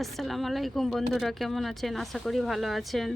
আসসালামু আলাইকুম বন্ধুরা, কেমন আছেন? আশা করি ভালো আছেন।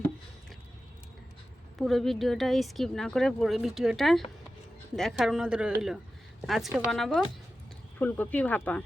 পুরো ভিডিওটা স্কিপ না করে পুরো ভিডিওটা দেখার অনুরোধ রইল। আজকে বানাবো ফুলকপি ভাপা।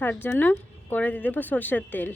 তার জন্য করে দিয়ে দেবো সর্ষের তেল।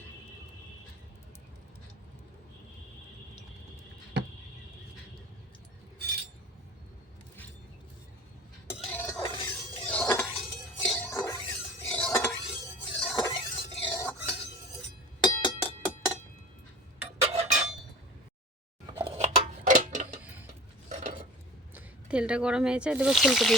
তেলটা গরম হয়েছে দেবো ফুলকপি।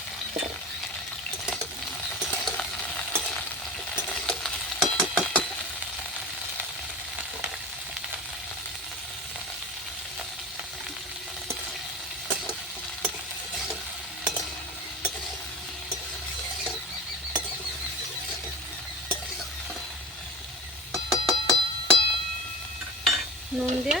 নুন দিয়ে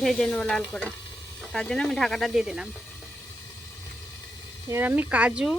ভেজে নেব লাল করে। তার জন্য আমি ঢাকাটা দিয়ে দিলাম। এবার আমি কাজু,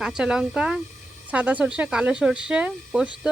কাঁচা লঙ্কা, সাদা সর্ষে, কালো সর্ষে, পোস্ত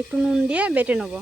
একটু নুন দিয়ে বেটে নেব।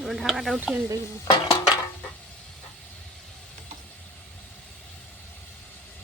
এবার ঢাকাটা উঠিয়ে দেখব।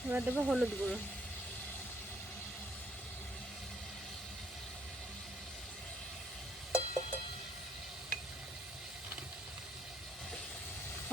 এবার দেবো হলুদ গুঁড়ো।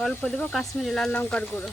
অল্প দেবো কাশ্মীরি লাল লঙ্কার গুঁড়ো।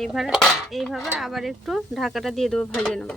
এইভাবে এইভাবে আবার একটু ঢাকাটা দিয়ে দেবো ভেজে নেব।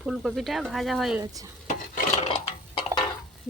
ফুলকপিটা ভাজা হয়ে গেছে।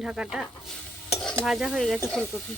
ঢাকাটা ভাজা হয়ে গেছে ফুলকপি।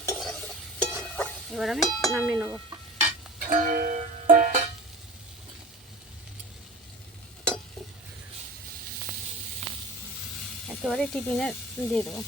এবার আমি নামিয়ে নেব। একেবারে টিফিনে দিয়ে দেবো।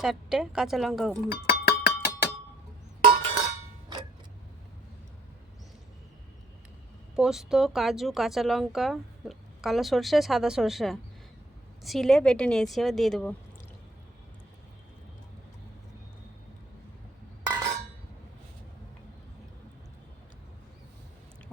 চারটে কাঁচা লঙ্কা পোস্ত, কাজু, কাঁচা লঙ্কা, কালো সর্ষে, সাদা সর্ষে। শিলে বেটে নিয়েছি, এবার দিয়ে দেবো।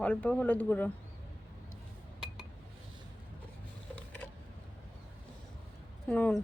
অল্প হলুদ গুঁড়ো। নুন।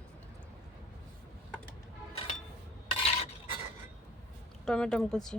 টমেটো কুচি।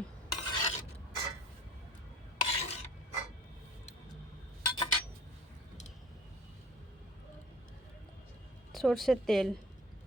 সর্ষের তেল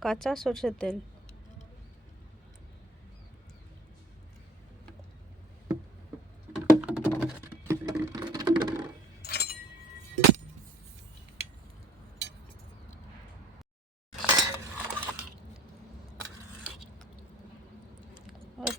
কাঁচা সর্ষের তেল।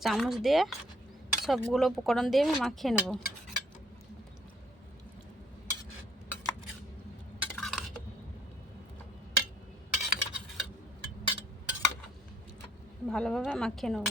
চামচ দিয়ে সবগুলো উপকরণ দিয়ে আমি মাখিয়ে নেব। ভালোভাবে মাখিয়ে নেব।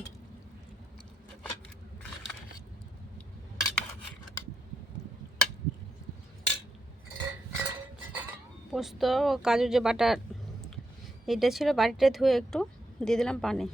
পোস্ত কাজু যে বাটার এটা ছিল বাড়িটা ধুয়ে একটু দিয়ে দিলাম পানি।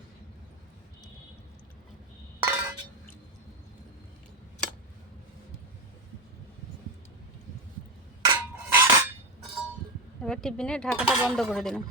টিফিনের ঢাকাটা বন্ধ করে দিলাম।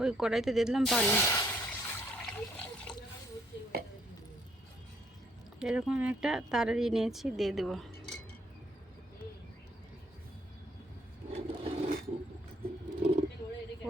ওই কড়াইতে দিয়ে দিলাম পানি। এরকম একটা তাড়াড়ি নিয়েছি, দিয়ে দেবো।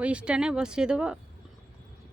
ওই স্ট্যান্ডে বসিয়ে দেবো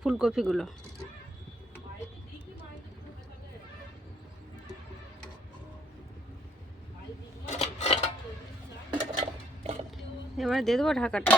ফুলকপিগুলো। এবার দিয়ে দেবো ঢাকাটা।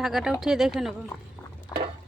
ঢাকাটা উঠিয়ে দেখে নেব।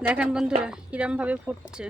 দেখেন বন্ধুরা কিরমভাবে ফুটছে।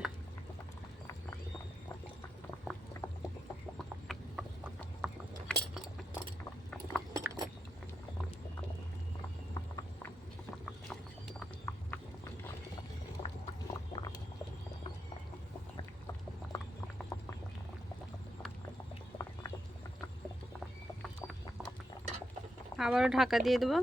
আবারও ঢাকা দিয়ে দেবো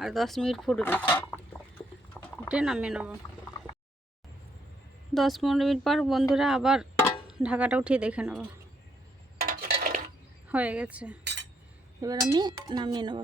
আর দশ মিনিট ফুটবে। ফুটে নামিয়ে নেব। দশ পনেরো মিনিট পর বন্ধুরা আবার ঢাকাটা উঠিয়ে দেখে নেব। হয়ে গেছে। এবার আমি নামিয়ে নেব।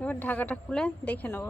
এবার ঢাকাটা খুলে দেখে নেব।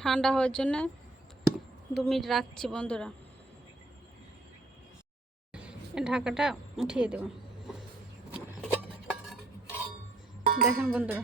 ঠান্ডা হওয়ার জন্য দু মিনিট রাখছি বন্ধুরা। ঢাকাটা উঠিয়ে দেব। দেখেন বন্ধুরা,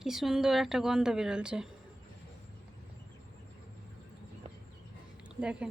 কি সুন্দর একটা গন্ধ বেরোলছে দেখেন।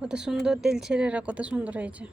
কত সুন্দর তেল ছেড়ে এরা কত সুন্দর হয়েছে।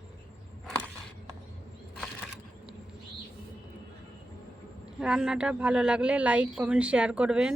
রান্নাটা ভালো লাগলে লাইক কমেন্ট শেয়ার করবেন।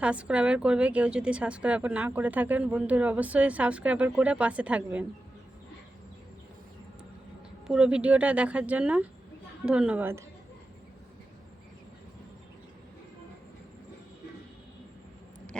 সাবস্ক্রাইবার করবে, কেউ যদি সাবস্ক্রাইবার না করে থাকেন, বন্ধুরা অবশ্যই সাবস্ক্রাইবার করে পাশে থাকবেন। পুরো ভিডিওটা দেখার জন্য ধন্যবাদ।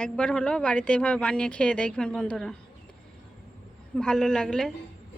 একবার হলো বাড়িতে এভাবে বানিয়ে খেয়ে দেখবেন বন্ধুরা। ভালো লাগলে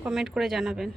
কমেন্ট করে জানাবেন।